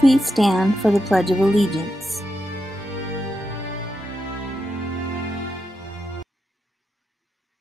please stand for the Pledge of Allegiance?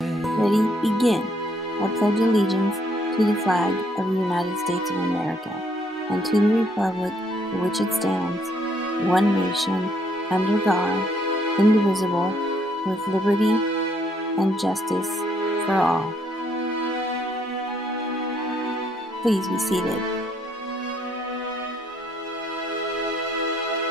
Ready, begin. I pledge allegiance to the flag of the United States of America and to the republic for which it stands, one nation, under God, indivisible, with liberty and justice for all. Please be seated.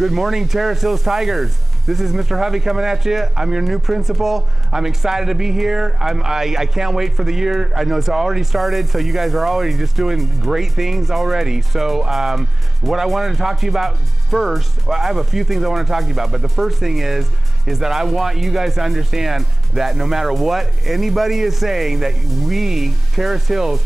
Good morning, Terrace Hills Tigers. This is Mr. Hovey coming at you. I'm your new principal. I'm excited to be here. I'm, I, I can't wait for the year. I know it's already started, so you guys are already just doing great things already. So, um, what I wanted to talk to you about first, I have a few things I want to talk to you about, but the first thing is, is that I want you guys to understand that no matter what anybody is saying, that we, Terrace Hills,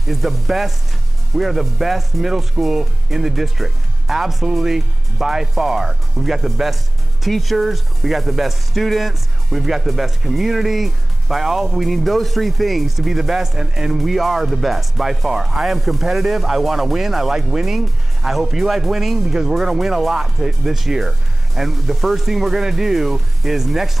is the best, we are the best middle school in the district. Absolutely by far. We've got the best teachers, we got the best students, we've got the best community. By all, we need those three things to be the best, and, and we are the best by far. I am competitive. I want to win. I like winning. I hope you like winning because we're going to win a lot this year. And the first thing we're going to do is next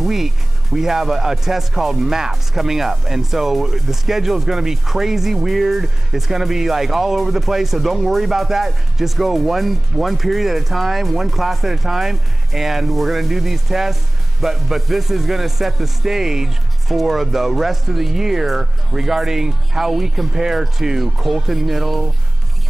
week we have a, a, test called MAPS coming up. And so the schedule is going to be crazy weird. It's going to be like all over the place. So don't worry about that. Just go one, one period at a time, one class at a time. And we're going to do these tests. But, but this is going to set the stage for the rest of the year regarding how we compare to Colton Middle,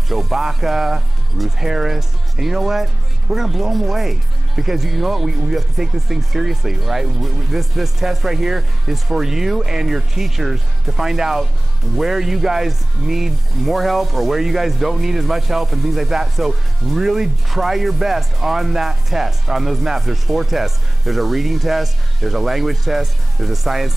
Joe Baca, Ruth Harris. And you know what? We're going to blow them away because you know what? We, we have to take this thing seriously right? We, we, this this test right here is for you and your teachers to find out where you guys need more help or where you guys don't need as much help and things like that. So really try your best on that test on those MAPs there's four tests. There's a reading test there's a language test there's a science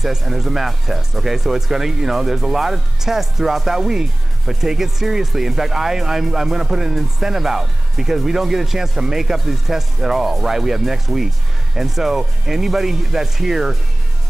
test and there's a math test okay? So it's to you know there's a lot of tests throughout that week but take it seriously. In fact, I, I'm, I'm going to put an incentive out because we don't get a chance to make up these tests at all, right? We have next week. And so anybody that's here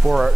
for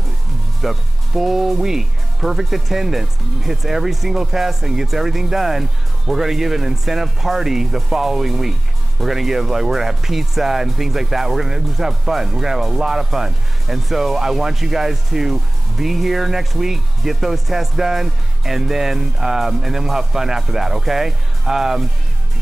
the full week, perfect attendance, hits every single test and gets everything done, we're going to give an incentive party the following week. We're gonna give like we're gonna have pizza and things like that. We're gonna just have fun. We're gonna have a lot of fun. And so I want you guys to be here next week, get those tests done, and then um, and then we'll have fun after that. Okay. Um,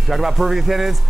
talk about perfect attendance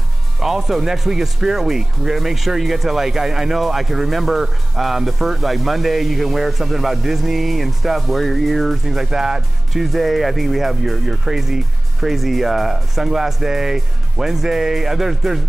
also next week is spirit week we're gonna make sure you get to like i, I know i can remember um, the first like monday you can wear something about disney and stuff wear your ears things like that tuesday i think we have your, your crazy crazy uh, sunglass day. Wednesday, uh, there's, there's,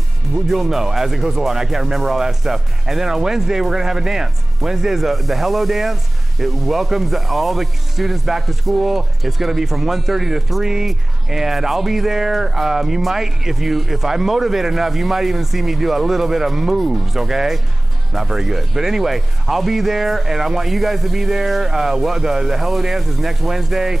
you'll know as it goes along. I can't remember all that stuff. And then on Wednesday, we're gonna have a dance. Wednesday is a, the Hello Dance. It welcomes all the students back to school. It's to be from 1:30 to 3, and I'll be there. Um, you might, if you, if I'm motivated enough, you might even see me do a little bit of moves. Okay, not very good. But anyway, I'll be there, and I want you guys to be there. Uh, well, the, the Hello Dance is next Wednesday,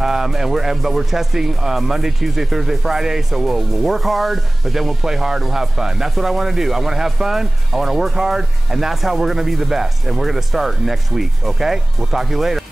um, and we're but we're testing uh, Monday, Tuesday, Thursday, Friday. So we'll, we'll work hard, but then we'll play hard and we'll have fun. That's what I want to do. I want to have fun. I want to work hard, and that's how we're going to be the best. And we're going to start next week. Okay? We'll talk to you later.